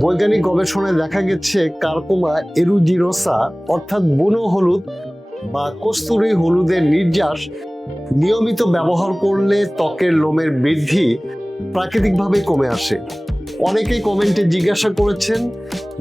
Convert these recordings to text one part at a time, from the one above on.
গবেষণায় দেখা গেছে, কার্কোমা এরুজিরোসা, অর্থাৎ বুনো হলুদ বা কস্তুরি হলুদের নির্যাস নিয়মিত ব্যবহার করলে ত্বকের লোমের বৃদ্ধি প্রাকৃতিকভাবে কমে আসে। অনেকেই কমেন্টে জিজ্ঞাসা করেছেন,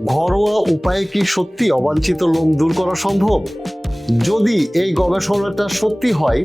ঘরোয়া উপায়ে কি সত্যি অবাঞ্ছিত লোম দূর করা সম্ভব? যদি এই গবেষণাটা সত্যি হয়,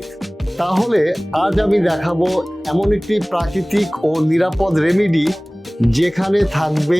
তাহলে আজ আমি দেখাবো এমন একটি প্রাকৃতিক ও নিরাপদ রেমেডি যেখানে থাকবে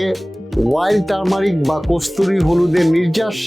ওয়াইল্ড টার্মারিক বা কস্তুরি হলুদের নির্যাস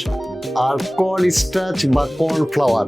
আর কর্ন স্টাচ বা কর্ন ফ্লাওয়ার,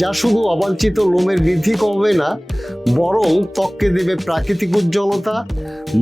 যা শুধু অবাঞ্ছিত লোমের বৃদ্ধি কমবে না, বরং ত্বককে দেবে প্রাকৃতিক উজ্জ্বলতা,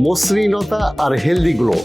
মসৃণতা আর হেলদি গ্লো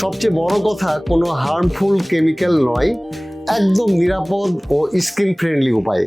সবচেয়ে বড় কথা, কোনো হার্মফুল কেমিক্যাল নয়, একদম নিরাপদ ও স্কিন ফ্রেন্ডলি উপায়।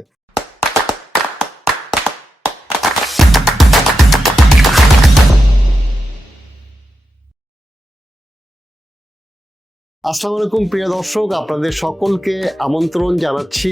আসসালামু আলাইকুম, প্রিয় দর্শক। আপনাদের সকলকে আমন্ত্রণ জানাচ্ছি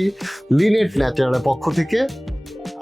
লিনেট ন্যাচারালের পক্ষ থেকে।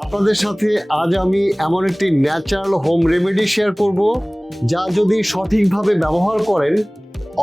আপনাদের সাথে আজ আমি এমন একটি ন্যাচারাল হোম রেমেডি শেয়ার করব, যা যদি সঠিকভাবে ব্যবহার করেন,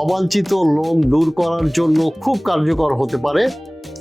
অবাঞ্ছিত লোম দূর করার জন্য খুব কার্যকর হতে পারে।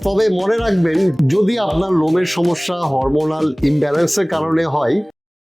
তবে মনে রাখবেন, যদি আপনার লোমের সমস্যা হরমোনাল ইমব্যালেন্সের কারণে হয়,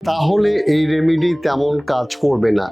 তাহলে এই রেমেডি তেমন কাজ করবে না।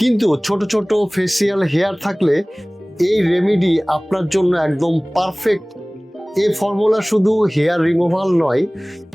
কিন্তু ছোট ছোট ফেসিয়াল হেয়ার থাকলে এই রেমেডি আপনার জন্য একদম পারফেক্ট এ ফর্মুলা শুধু হেয়ার রিমুভাল নয়,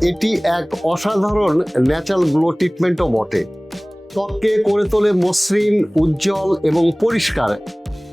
এটি এক অসাধারণ ন্যাচারাল গ্লো ট্রিটমেন্টও বটে। ত্বককে করে তোলে মসৃণ, উজ্জ্বল এবং পরিষ্কার।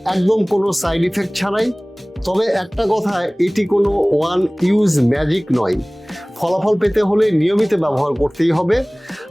একদম কোনো সাইড ইফেক্ট ছাড়াই। তবে একটা কথা, এটি কোনো ওয়ান ইউজ ম্যাজিক নয়। ফলাফল পেতে হলে নিয়মিত ব্যবহার করতেই হবে।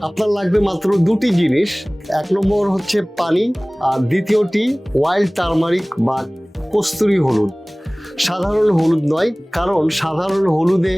আপনার লাগবে মাত্র দুটি জিনিস। এক নম্বর হচ্ছে পানি আর দ্বিতীয়টি ওয়াইল্ড টার্মারিক বা কস্তুরি হলুদ। সাধারণ হলুদ নয়, কারণ সাধারণ হলুদে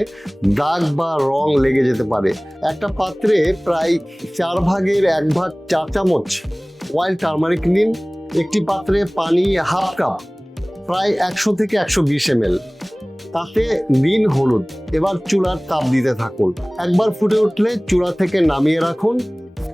দাগ বা রং লেগে যেতে পারে। একটা পাত্রে প্রায় চার ভাগের এক ভাগ চা চামচ ওয়াইল্ড টার্মারিক নিন। একটি পাত্রে পানি হাফ কাপ, প্রায় একশো থেকে একশো বিশ এম তাতে দিন হলুদ, এবার চুলার তাপ দিতে থাকুন। একবার ফুটে উঠলে চুলা থেকে নামিয়ে রাখুন।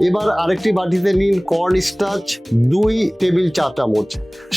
এবার আরেকটি বাটিতে নিন কর্ন স্টাচ দুই টেবিল চা চামচ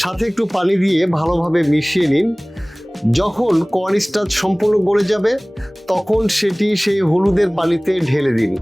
সাথে একটু পানি দিয়ে ভালোভাবে মিশিয়ে নিন। যখন কর্ন স্টাচ সম্পূর্ণ গলে যাবে, তখন সেটি সেই হলুদের পানিতে ঢেলে দিন।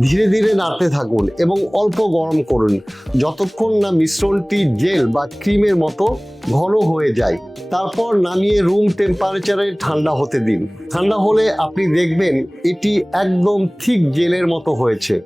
ধীরে ধীরে নাড়তে থাকুন এবং অল্প গরম করুন। যতক্ষণ না মিশ্রণটি জেল বা ক্রিমের মতো ঘন হয়ে যায়, তারপর নামিয়ে রুম টেম্পারেচারে ঠান্ডা হতে দিন। ঠান্ডা হলে আপনি দেখবেন এটি একদম ঠিক জেলের মতো হয়েছে।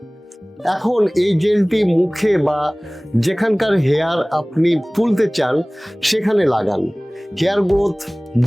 এখন এই জেলটি মুখে বা যেখানকার হেয়ার আপনি তুলতে চান, সেখানে লাগান। হেয়ার গ্রোথ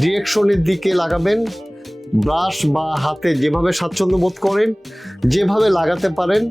ডিরেকশনের দিকে লাগাবেন ব্রাশ বা হাতে যেভাবে স্বাচ্ছন্দ্য বোধ করেন, যেভাবে লাগাতে পারেন,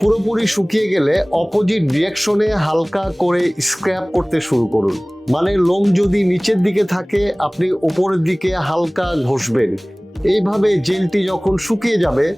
পুরোপুরি শুকিয়ে গেলে অপোজিট ডিরেকশনে হালকা করে স্ক্র্যাপ করতে শুরু করুন। মানে লোম যদি নিচের দিকে থাকে, আপনি ওপরের দিকে হালকা ঘষবেন। এইভাবে জেলটি যখন শুকিয়ে যাবে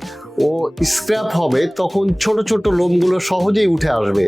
ও স্ক্র্যাপ হবে, তখন ছোট ছোট লোমগুলো সহজেই উঠে আসবে।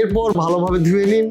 এরপর ভালোভাবে ধুয়ে নিন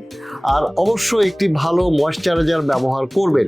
আর অবশ্যই একটি ভালো ময়শ্চারাইজার ব্যবহার করবেন।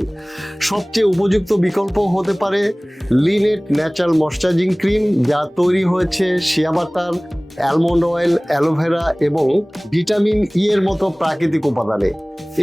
সবচেয়ে উপযুক্ত বিকল্প হতে পারে লিনেট ন্যাচারাল ময়শ্চারাইজিং ক্রিম যা তৈরি হয়েছে shea butter almond oil aloe vera এবং ভিটামিন ই এর মতো প্রাকৃতিক উপাদানে।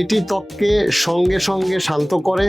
এটি ত্বককে সঙ্গে সঙ্গে শান্ত করে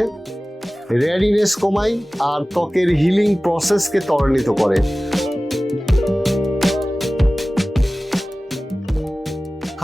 রেয়ারিনেস কমায় আর ত্বকের হিলিং প্রসেসকে ত্বরান্বিত করে।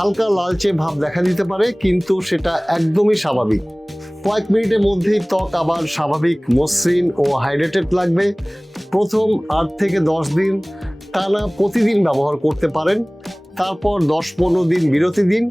হালকা লালচে ভাব দেখা দিতে পারে, কিন্তু সেটা একদমই স্বাভাবিক। কয়েক মিনিটের মধ্যেই ত্বক আবার স্বাভাবিক, মসৃণ ও হাইড্রেটেড লাগবে। প্রথম আট থেকে দশ দিন টানা প্রতিদিন ব্যবহার করতে পারেন, তারপর দশ পনেরো দিন বিরতি দিন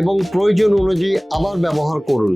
এবং প্রয়োজন অনুযায়ী আবার ব্যবহার করুন।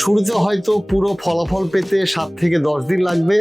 শুরুতে হয়তো পুরো ফলাফল পেতে সাত থেকে দশ দিন লাগবে।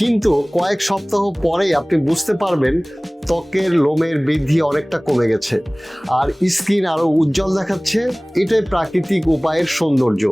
কিন্তু কয়েক সপ্তাহ পরে আপনি বুঝতে পারবেন ত্বকের লোমের বৃদ্ধি অনেকটা কমে গেছে। আর স্কিন আরও উজ্জ্বল দেখাচ্ছে, এটাই প্রাকৃতিক উপায়ের সৌন্দর্য।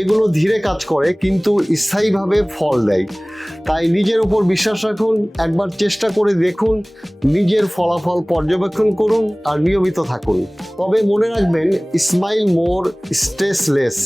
এগুলো ধীরে কাজ করে, কিন্তু স্থায়ীভাবে ফল দেয়। তাই নিজের উপর বিশ্বাস রাখুন, একবার চেষ্টা করে দেখুন, নিজের ফলাফল পর্যবেক্ষণ করুন আর নিয়মিত থাকুন। তবে মনে রাখবেন স্মাইল মোর স্ট্রেসলেস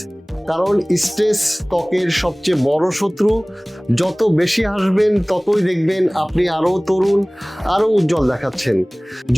কারণ স্ট্রেস ত্বকের সবচেয়ে বড় শত্রু। যত বেশি হাসবেন, ততই দেখবেন আপনি আরও তরুণ, আরও উজ্জ্বল দেখাচ্ছেন।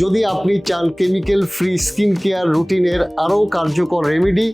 যদি আপনি চান কেমিক্যাল ফ্রি স্কিন কেয়ার রুটিনের আরও কার্যকর রেমেডি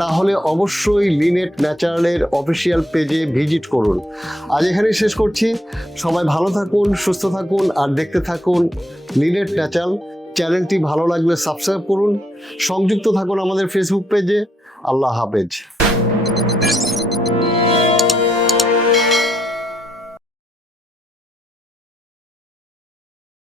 তাহলে অবশ্যই লিনেট ন্যাচারালের অফিসিয়াল পেজে ভিজিট করুন। আজ এখানেই শেষ করছি। সবাই ভালো থাকুন, সুস্থ থাকুন, আর দেখতে থাকুন লিনেট ন্যাচারাল চ্যানেলটি ভালো লাগলে সাবস্ক্রাইব করুন। সংযুক্ত থাকুন আমাদের ফেসবুক পেজে আল্লাহ হাফেজ। Thank you.